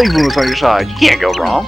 Cleveland was on your side. You can't go wrong.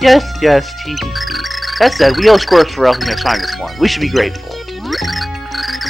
Yes, yes, tee hee hee. That said, we owe Squirps for helping us find this one. We should be grateful.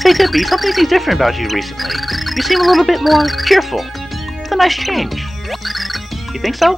Say, Tippi, something seems different about you recently. You seem a little bit more cheerful. It's a nice change. You think so?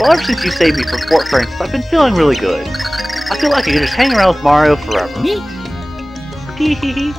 Well, ever since you saved me from Fort Francis, I've been feeling really good. I feel like I could just hang around with Mario forever. Tee hee hee.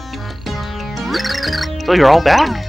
So you're all back?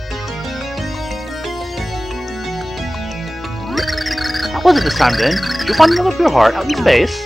That wasn't this time then. Did you find another pure heart out in space?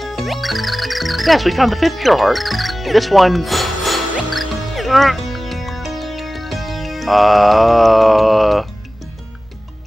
Yes, we found the fifth pure heart. And this one... Uh...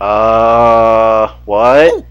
Uh... What?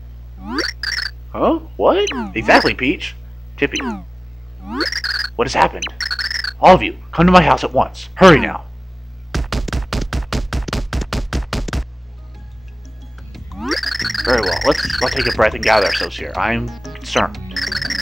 Huh? What? Exactly, Peach. Tippi. What has happened? All of you, come to my house at once. Hurry now. Very well. Let's let's take a breath and gather ourselves here. I'm concerned.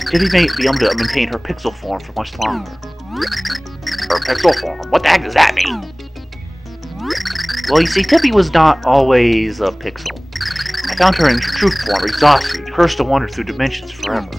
Tippi may be able to maintain her pixel form for much longer. Her pixel form? What the heck does that mean? Well, you see, Tippi was not always a pixel. I found her in her true form, exhausted, cursed to wander through dimensions forever.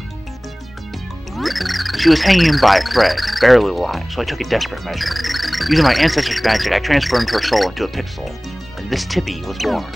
She was hanging by a thread, barely alive, so I took a desperate measure. Using my ancestors' magic, I transformed her soul into a pixel, and this Tippi was born.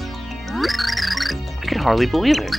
Can hardly believe it.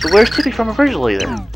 So where's Tippi from originally then?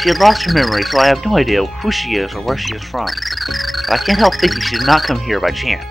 She had lost her memory, so I have no idea who she is or where she is from. But I can't help thinking she did not come here by chance.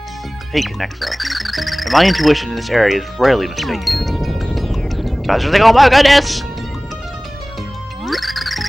Fate connects us. And my intuition in this area is rarely mistaken. Bowser's like, oh my goodness!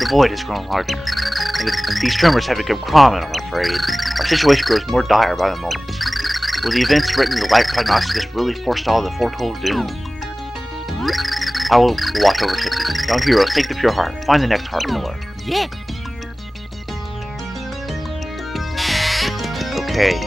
The void has grown larger. And the, these tremors have become common, I'm afraid. Our situation grows more dire by the moment. Will the events written in the Light Prognosticus really forestall the foretold doom? I will watch over Tippi. Young heroes, take the pure heart. Find the next heart pillar. Yeah. Okay.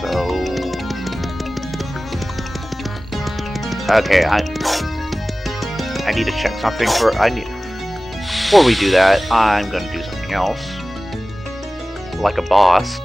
So... Okay, I... I need to check something for... I need... Before we do that, I'm gonna do something else. Like a boss.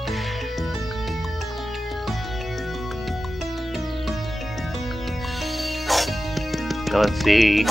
Let's see.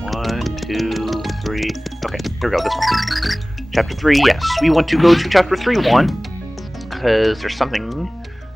One, two, three. Okay, here we go, this one. Chapter 3, yes. We want to go to Chapter 3 1, because there's something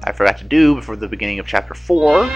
I forgot to do before the beginning of Chapter 4. I'm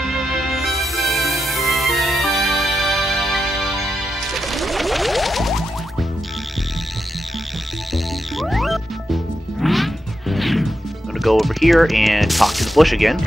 gonna go over here and talk to the bush again.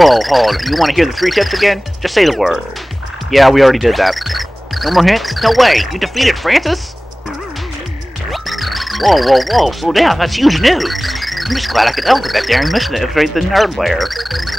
Whoa, hold on. You want to hear the three tips again? Just say the word. Yeah, we already did that. No more hints? No way! You defeated Francis? Whoa, whoa, whoa, slow down. That's huge news. I'm just glad I could help with that daring mission to infiltrate the nerd lair.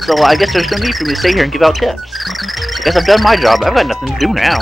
So I guess there's no need for me to stay here and give out tips. I guess I've done my job. I've got nothing to do now.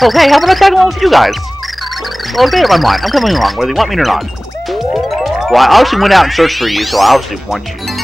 Oh, hey, how about I tag along with you guys? Well, I've made up my mind. I'm coming along, whether you want me or not. Well, I obviously went out and searched for you, so I obviously want you.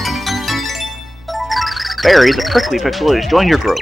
Barry, the prickly pixel, is join your group.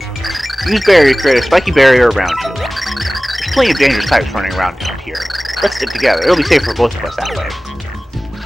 Use Barry to create a spiky barrier around you. There's plenty of dangerous types running around down here. Let's stick together. It'll be safe for both of us that way.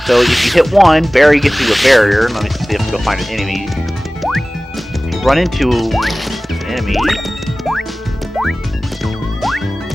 So if you hit one, Barry gets you a barrier. Let me see if we can go find an enemy. If you run into an enemy,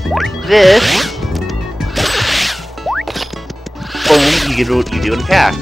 like this, boom, you do, you do an attack.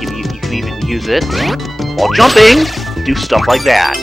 You, you, you can even use it while jumping, do stuff like that.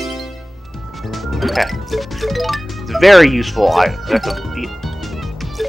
Okay. It's very useful item. That's a, he,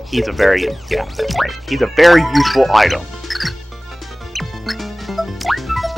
he's a very, yeah, that's right. He's a very useful item.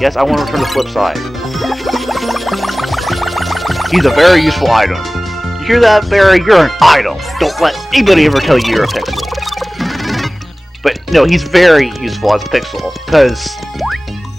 Yes, I want to return the flip side. He's a very useful item. You hear that, Barry? You're an item. Don't let anybody ever tell you you're a pixel. But no, he's very useful as a pixel because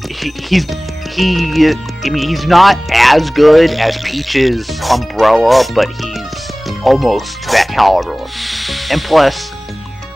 he, he's he. I mean, he's not as good as Peach's umbrella, but he's almost that caliber. And plus,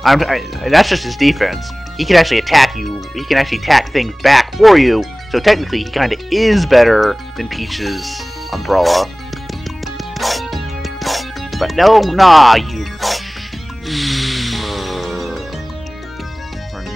I'm, I, that's just his defense. He can actually attack you. He can actually attack things back for you. So technically, he kind of is better than Peach's umbrella. But no, nah, you.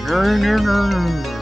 Mm.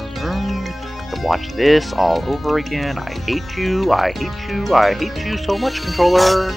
Watch this all over again. I hate you. I hate you. I hate you so much, controller.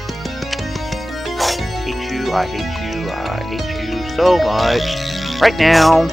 Hate you, I hate you, I hate you so much. Right now,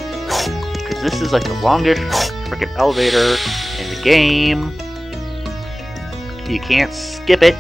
because this is like the longest freaking elevator in the game. You can't skip it.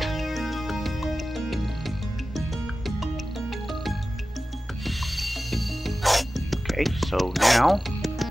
Okay, so now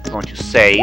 we're going to save.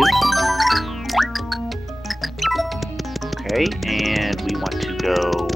Okay, and we want to go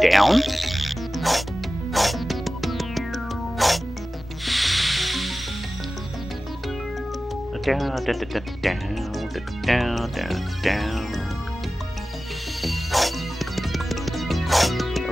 down. Down, down, down, down, down, down, down.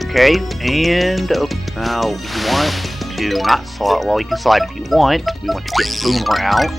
Okay, and uh, now we want to not slide. Well, you can slide if you want. We want to get Boomer out.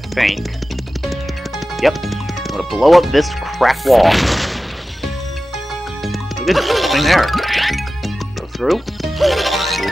I think. Yep. I'm gonna blow up this crack wall. Look at goodness, thing there. Go through.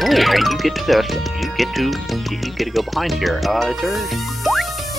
Ooh, you get to this. You get to you get to go behind here. Uh, is there?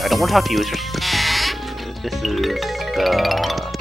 I don't want to talk to you. It's just this is the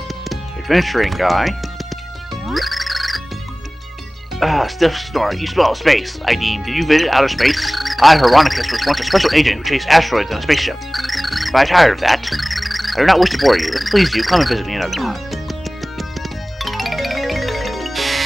adventuring guy. Ah, Stiff Snort, you smell space, I deem. Did you visit outer space? I, Heronicus, was once a special agent who chased asteroids in a spaceship. But I'm tired of that. I do not wish to bore you. If it please you, come and visit me another time.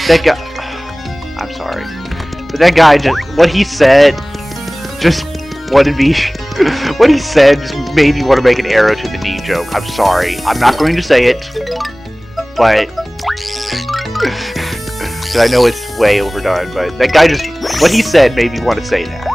That guy... I'm sorry. But that guy just... What he said... Just wanted me... what he said just made me want to make an arrow to the knee joke. I'm sorry. I'm not going to say it. But... Because I know it's way overdone, but that guy just... What he said made me want to say that.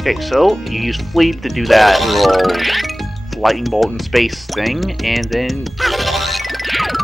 Okay, so you use Fleep to do that little lightning bolt in space thing, and then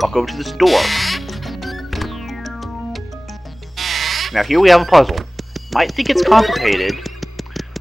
walk over to this door. Now here we have a puzzle. Might think it's complicated,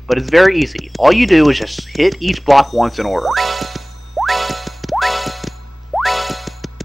but it's very easy. All you do is just hit each block once in order.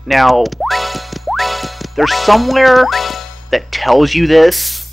Now, there's somewhere that tells you this,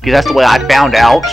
because that's the way I found out,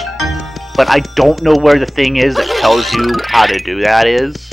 but I don't know where the thing is that tells you how to do that is.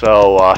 So, uh,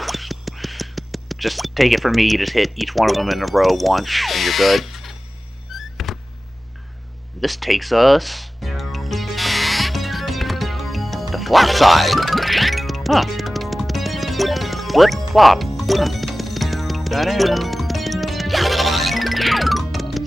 just take it from me, you just hit each one of them in a row once, and you're good. This takes us... The flop side. Huh. Flip, flop.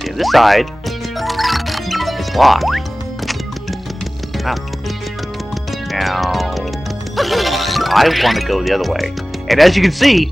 See, this side is locked. Oh. Now, I want to go the other way. And as you can see,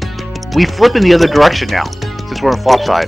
we flip in the other direction now, since we're on flop side.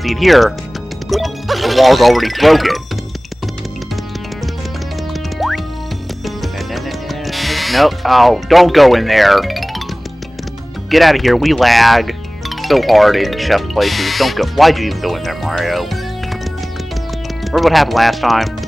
See, here, the wall's already broken. No, oh, don't go in there. Get out of here, we lag so hard in chef places. Don't go, why'd you even go in there, Mario? Remember what happened last time?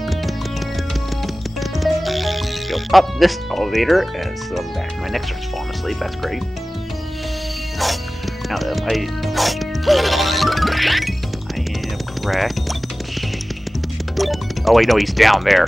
Up this elevator as the back my neck starts falling asleep, that's great. Now, if I... I am correct... Oh wait, no, he's down there.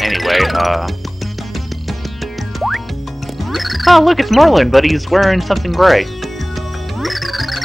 Anyway, uh... Oh, look, it's Merlon, but he's wearing something gray.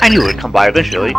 I knew it would come by eventually.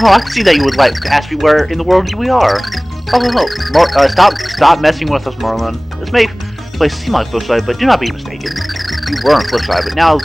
Oh, I can see that you would like to ask me where in the world we are. Oh, oh, oh. Mar uh, stop, stop messing with us, Merlon. This may place seem like Flipside, but do not be mistaken. You were on Flipside, but now,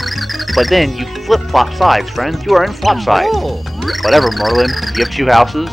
but then you flip-flop sides, friends. You are in Flopside. Oh. Whatever, Merlon. You have two houses,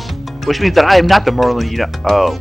which means that I am not the Merlon you know. Oh.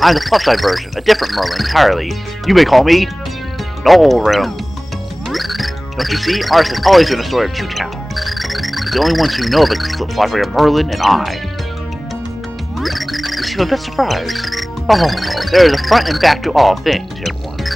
I'm the Flopside version, a different Merlon entirely. You may call me Realm. Don't you see? Ours has always been a story of two towns. The only ones who know of it flip-flop are Merlon and I. Seem a bit surprised. Oh, there is a front and back to all things, young ones.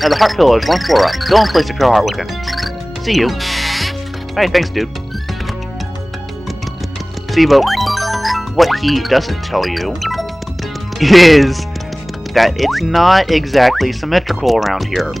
Now the heart pillar is one floor up. Go and place a pure heart within it. See you. Hey, thanks, dude. See, but what he doesn't tell you is that it's not exactly symmetrical around here.